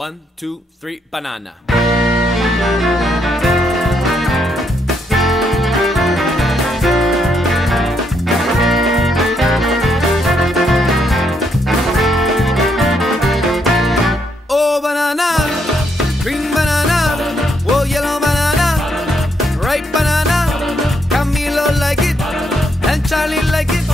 One, two, three, banana.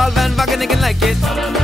It, Paul Van Wagenigen like it.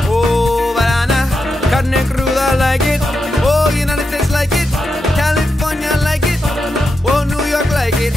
Oh, banana, carne cruda like it. Oh, United States like it, California like it. Oh, New York like it,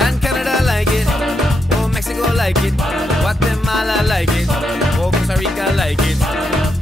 and Canada like it. Oh, Mexico like it, Guatemala like it, oh, Costa Rica like it,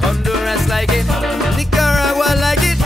Honduras like it, Nicaragua like it,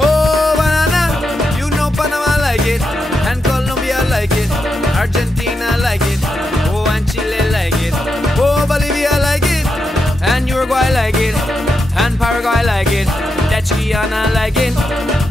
oh, banana, you know Panama like it, and Colombia like it, Argentina like it, and Paraguay like it, Guyana like it,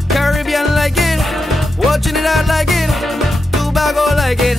Caribbean like it, oh, Trinidad like it, Tobago like it.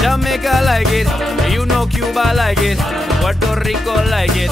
Jamaica like it, you know Cuba like it, Puerto Rico like it,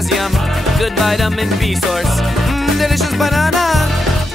potassium, good vitamin B source. Mm, delicious banana,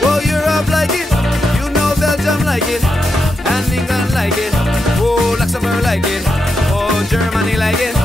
oh Europe like it, you know Belgium like it, and England like it, oh Luxembourg like it, oh Germany like it,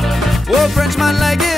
oh Frenchman like it,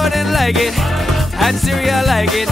Jordan like it. And Syria like it.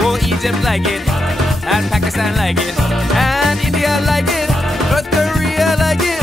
Oh, Egypt like it. And Pakistan like it. And India like it. North Korea like it.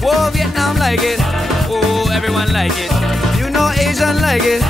Oh, Vietnam like it. Oh, everyone like it. You know Asian like it.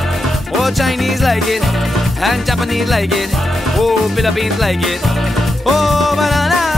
Oh, Chinese like it. And Japanese like it. Oh, Philippines like it. Oh, banana. Banana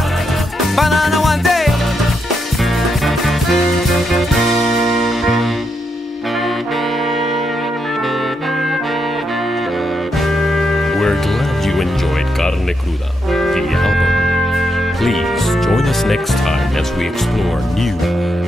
We're glad you enjoyed Carne Cruda, the album. Please join us next time as we explore new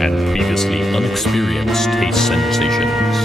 and previously unexperienced taste sensations.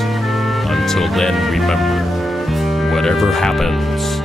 Until then, remember whatever happens,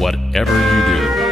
whatever you do,